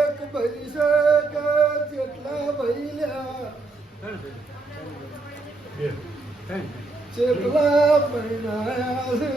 એક ભાઈ જેટલા ભાઈ જેટલા છે,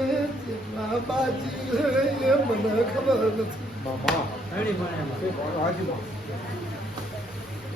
જેટલા બાજી છે મને ખબર નથી.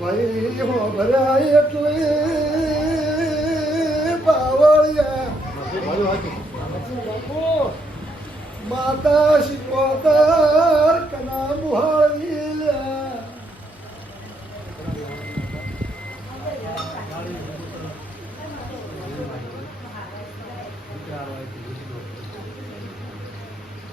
ભાઈ હો ભર્યા એટલે બાવળિયા. માતા શિકોતર કના મુહાળી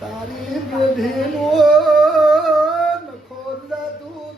તારી પેઢીનું ખોદા તું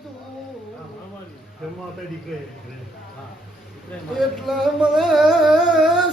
એટલા મને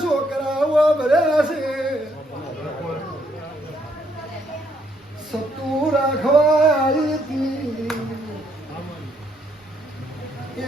છોકરાઓ ભર્યા છે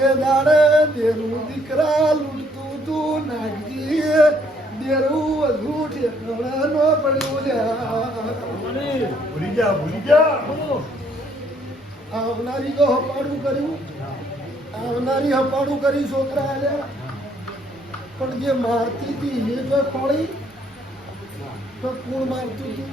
એ દાડે દેરું દીકરા લૂંટતું તું નાગજી દેરું વધુ ઠેકાણા નો પડ્યું લ્યા. આવનારી તો હપાડું કર્યું. આવનારી હપાડું કરી છોકરા આવ્યા પણ જે મારતી હતી એ તો ખોળી. તો કુણ મારતું હતું?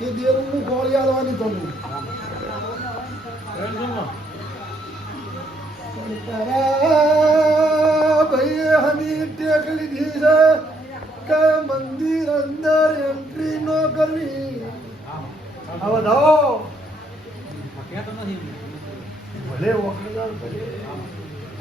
એ દેવું ખોળી આવવાની તમને પણ તારા ભાઈએ હની ટેક લીધી છે કે મંદિર અંદર એન્ટ્રી ન કરવી હવે જાઓ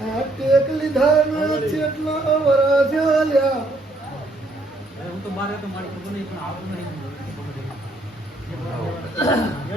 આ ટેક લીધા ને કેટલા વરસ આલ્યા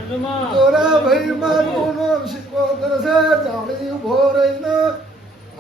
તોરા ભાઈ મારું નામ શીખવતર છે જાણી ઊભો રહીને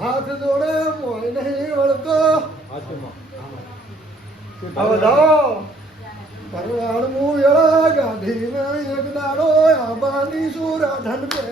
હાથ જોડે મોય નહીં વળતો. પરવાળ હું એળા ગાંધીને એક દાડો આબાની સુરાધન પે.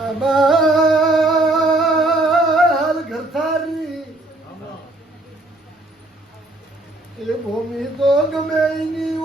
આબાલ એ ભૂમિ તો ગમે એની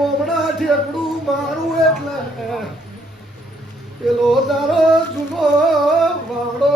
ઓમણા ઠેકડું મારું એટલે. પેલો તારો જૂનો વાડો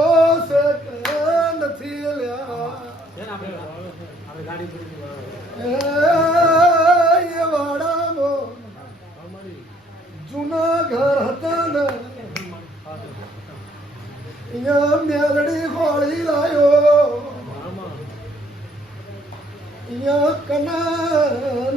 છે નથી એ વાડામાં જૂના ઘર હતા ને અહીંયા મેલડી ખોળી લાયો અહીંયા કના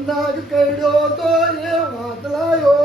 નાગ કડ્યો તો એ વાત લાયો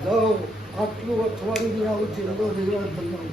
જાઓ આટલું બી આવું ચિંતો વિવાદ બનાવું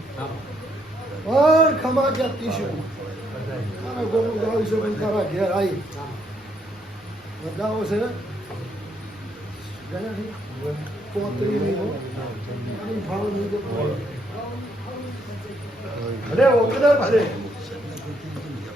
પણ ખમા ક્યાંથી શું મારા ગોળું ગાવ છે પણ તારા ઘેર આવી બધાઓ છે ગયા ભાવ નહીં તો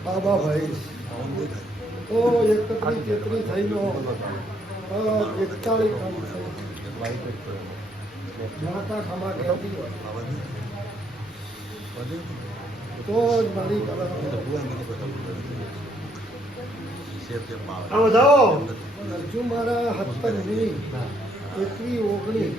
બાબા ભાઈ. ઓ, એકત્રીસ, તેત્રીસ થઈનો એકતાળીસ કામ છે માતા ખમા કહેતી તો મારી કલા મારા એકવી ઓગણી.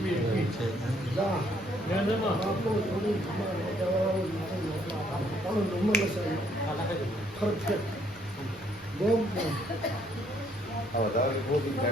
બાપો તારો નંબર લસાઈ. ફરફેક્ટ બોમ્બ